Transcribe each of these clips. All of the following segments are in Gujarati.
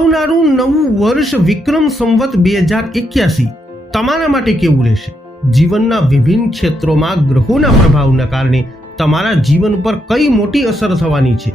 આવનારું નવું વર્ષ વિક્રમ સંવત બે હજાર એક્યાસી તમારા માટે કેવું રહેશે? જીવનના વિભિન્ન ક્ષેત્રોમાં ગ્રહોના પ્રભાવના કારણે તમારા જીવન પર કઈ મોટી અસર થવાની છે?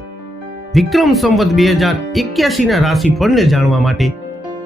વિક્રમ સંવત બે હજાર એક્યાસીના રાશિફળને જાણવા માટે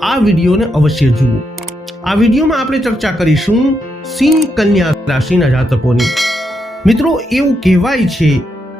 આ વિડીયોને અવશ્ય જુઓ. આ વિડીયોમાં આપણે ચર્ચા કરીશું સિંહ કન્યા રાશિના જાતકોની. મિત્રો, એવું કહેવાય છે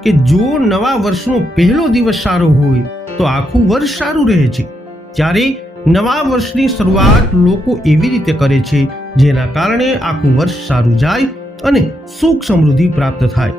કે જો નવા વર્ષનો પહેલો દિવસ સારો હોય, તો આખું વર્ષ સારું રહે છે. ત્યારે નવા વર્ષની શરૂઆત લોકો એવી રીતે કરે છે, જેના કારણે આખું વર્ષ સારું જાય અને સુખ સમૃદ્ધિ પ્રાપ્ત થાય.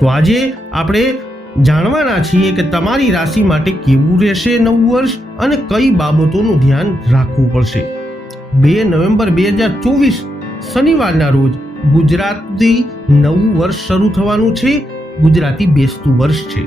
તો આજે આપણે જાણવાના છીએ કે તમારી રાશિ માટે કેવું રહેશે નવું વર્ષ અને કઈ બાબતોનું ધ્યાન રાખવું પડશે. બે નવેમ્બર બે હજાર ચોવીસ, શનિવારના રોજ ગુજરાતી નવું વર્ષ શરૂ થવાનું છે. ગુજરાતી બેસતું વર્ષ છે.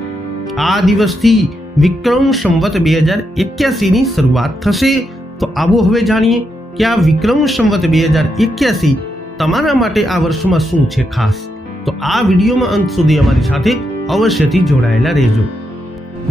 આ દિવસથી વિક્રમ સંવત બે હજાર એક્યાસીની શરૂઆત થશે. તો આવો હવે જાણીએ કે આ વિક્રમ સંવત બે હજાર એક્યાસી તમારા માટે આ વર્ષમાં શું છે ખાસ? તો આ વિડીયોમાં અંત સુધી અમારી સાથે અવશ્યથી જોડાયેલા રહેજો.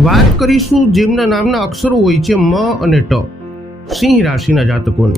વાત કરીશું જેમના નામના અક્ષરો હોય છે મ અને ટ, સિંહ રાશિના જાતકોને.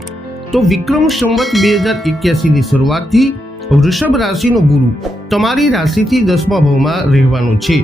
તો વિક્રમ સંવત બે હજાર એક્યાસીની શરૂઆતથી વૃષભ રાશિનો ગુરુ તમારી રાશિથી દસમા ભાવમાં રહેવાનો છે.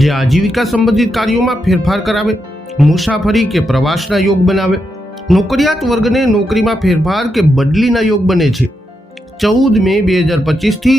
જે આજીવિકા સંબંધિત કાર્યોમાં ફેરફાર કરાવે, મુસાફરી કે પ્રવાસના યોગ બનાવે, નોકરિયાત વર્ગને નોકરીમાં ફેરફાર કે બદલીના યોગ બને છે. ચૌદ મે બે હજાર પચીસથી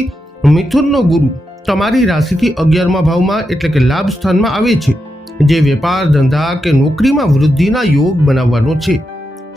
મિથુનનો ગુરુ તમારી રાશિથી અગિયારમા ભાવમાં એટલે કે લાભ સ્થાનમાં આવે છે, જે વેપાર, ધંધા કે નોકરીમાં વૃદ્ધિના યોગ બનાવવાનો છે.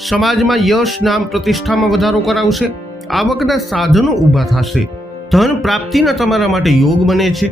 સમાજમાં યશ, નામ, પ્રતિષ્ઠામાં વધારો કરાવશે, આવકના સાધનો ઊભા થશે. ધન પ્રાપ્તિના તમારા માટે યોગ બને છે.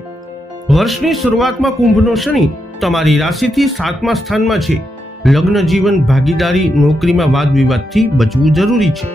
વર્ષની શરૂઆતમાં કુંભનો શનિ તમારી રાશિથી સાતમા સ્થાનમાં છે. લગ્ન જીવન, ભાગીદારી, નોકરીમાં વાદ વિવાદથી બચવું જરૂરી છે.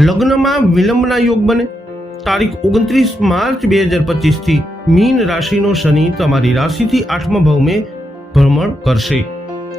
લગ્નમાં વિલંબના યોગ બને. તારીખ ઓગણત્રીસ માર્ચ બે હજાર પચીસથી મીન રાશિનો શનિ તમારી રાશિથી આઠમા ભાવમે ભ્રમણ કરશે.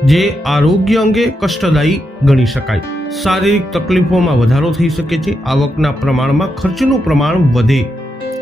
જે આરોગ્ય અંગે કષ્ટદાયી ગણી શકાય. શારીરિક તકલીફોમાં વધારો થઈ શકે છે. આવકના પ્રમાણમાં ખર્ચનું પ્રમાણ વધે.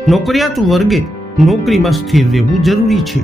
નોકરિયાત વર્ગે નોકરીમાં સ્થિર રહેવું જરૂરી છે.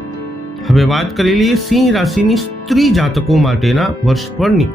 હવે વાત કરી લઈએ સિંહ રાશિની સ્ત્રી જાતકો માટેના વર્ષ પરની.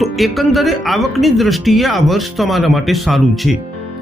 તો એકંદરે આવકની દ્રષ્ટિએ આ વર્ષ તમારા માટે સારું છે.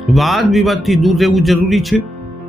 વાદ વિવાદથી દૂર રહેવું જરૂરી છે.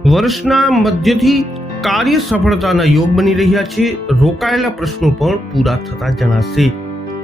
વર્ષના મધ્યથી કાર્ય સફળતાના યોગ બની રહ્યા છે. રોકાયેલા પ્રશ્નો પણ પૂરા થતા જણાશે.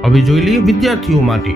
હવે જોઈ લઈએ વિદ્યાર્થીઓ માટે.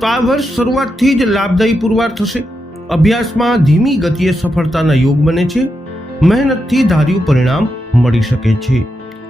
તો આ વર્ષ શરૂઆતથી જ લાભદાયી પુરવાર થશે. અભ્યાસમાં ધીમી ગતિએ સફળતાના યોગ બને છે. મહેનતથી ધાર્યું પરિણામ મળી શકે છે.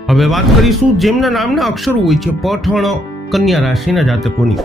હવે વાત કરીશું જેમના નામના અક્ષરો હોય છે પઠણ, કન્યા રાશિના જાતકોની.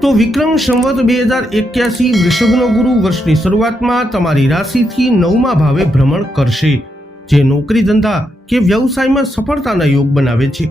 તો વિક્રમ સંવત બે હજાર એક્યાસી વૃષભનો ગુરુ વર્ષની શરૂઆતમાં તમારી રાશિથી નવમા ભાવે ભ્રમણ કરશે. જે નોકરી ધંધા કે વ્યવસાયમાં સફળતાના યોગ બનાવે છે.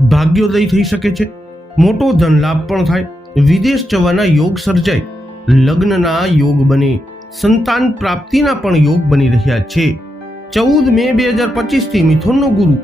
ભાગ્યોદય થઈ શકે છે. મોટો ધન લાભ પણ થાય. વિદેશ જવાના યોગ સર્જાય. લગ્નના યોગ બને. સંતાન પ્રાપ્તિના પણ યોગ બની રહ્યા છે. ચૌદ મે બે હજાર પચીસથી મિથુનનો ગુરુ.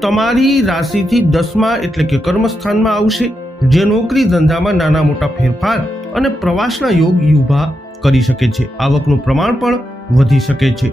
તમારી રાશિથી દસમા એટલે કે કર્મસ્થાનમાં આવશે, જે નોકરી ધંધામાં નાના મોટા ફેરફાર અને પ્રવાસના યોગ યુભા કરી શકે છે. આવકનું પ્રમાણ પણ વધી શકે છે.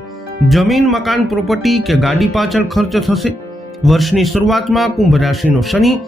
જમીન, મકાન, પ્રોપર્ટી કે ગાડી પાછળ ખર્ચ થશે. વર્ષની શરૂઆતમાં કુંભ રાશિનો શનિ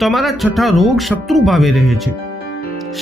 તમારા છઠ્ઠા રોગ શત્રુ ભાવે રહે છે.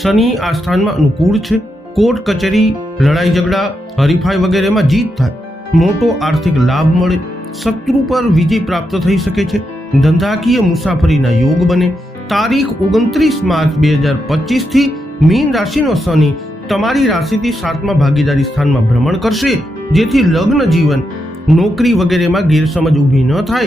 શનિ આ સ્થાનમાં અનુકૂળ છે. કોર્ટ, કચેરી, લડાઈ ઝઘડા, હરીફાઈ વગેરેમાં જીત થાય. મોટો આર્થિક લાભ મળે, શત્રુ પર વિજય પ્રાપ્ત થઈ શકે છે. ધંધાકીય મુસાફરીના યોગ બને. તારીખ ઓગણત્રીસ માર્ચ બે હજાર પચીસથી મીન રાશિનો શનિ તમારી રાશિથી સાતમા ભાગીદારી સ્થાનમાં ભ્રમણ કરશે, જેથી લગ્ન જીવન, નોકરી વગેરેમાં ગેરસમજ ઊભી ન થાય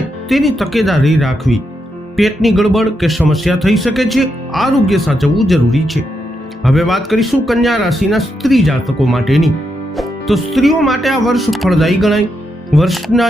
તેની તકેદારી રાખવી. પેટની ગડબડ કે સમસ્યા થઈ શકે છે, આરોગ્ય સાચવવું જરૂરી છે. હવે વાત કરીશું કન્યા રાશિના સ્ત્રી જાતકો માટેની. તો સ્ત્રીઓ માટે આ વર્ષ ફળદાયી ગણાય. વર્ષના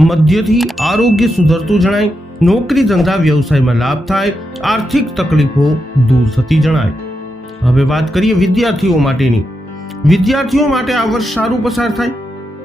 મધ્યથી આરોગ્ય સુધરતું જણાય. નોકરી ધંધા વ્યવસાયમાં લાભ થાય. આર્થિક તકલીફો દૂર થતી જણાય. હવે વાત કરીએ વિદ્યાર્થીઓ માટેની. વિદ્યાર્થીઓ માટે આ વર્ષ સારું પસાર થાય.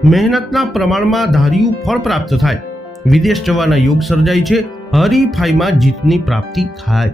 મહેનતના પ્રમાણમાં ધાર્યું ફળ પ્રાપ્ત થાય. વિદેશ જવાના યોગ સર્જાય છે. હરીફાઈમાં જીતની પ્રાપ્તિ થાય.